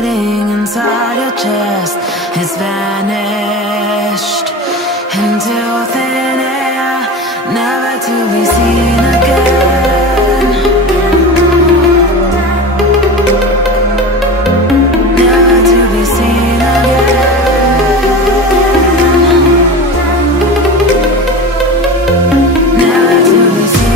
beating inside your chest has vanished into thin air, never to be seen again.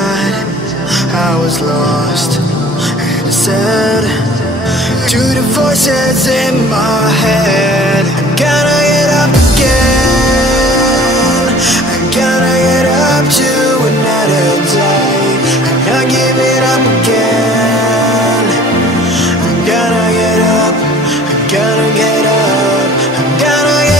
night I was lost. And sad To the voices in my head I'm gonna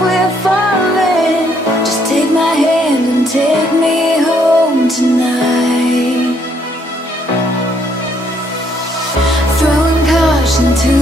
we're falling. Just take my hand and take me home tonight. Throwing caution to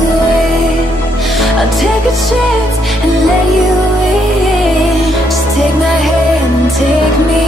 the wind. I'll take a chance and let you in. Just take my hand and take me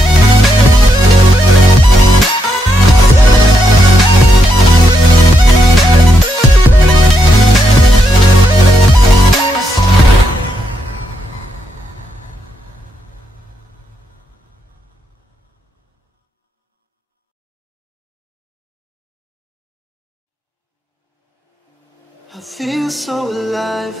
so alive.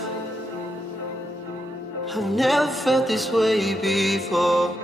I've never felt this way before.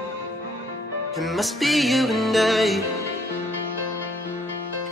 It must be you and I.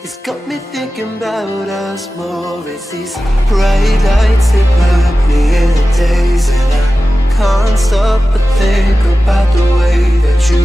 It's got me thinking about us more. It's these bright lights that put me in a daze, and I can't stop but think about the way that you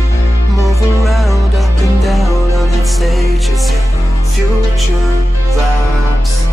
move around up and down on that stage. It's your future vibes.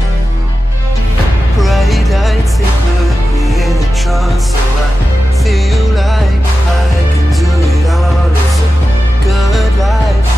Lights they put me in a trance, so I feel like I can do it all. It's a good life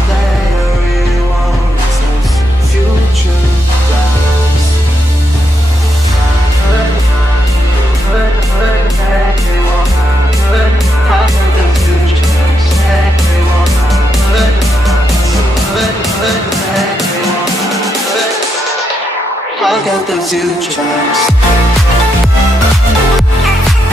I got those future vibes.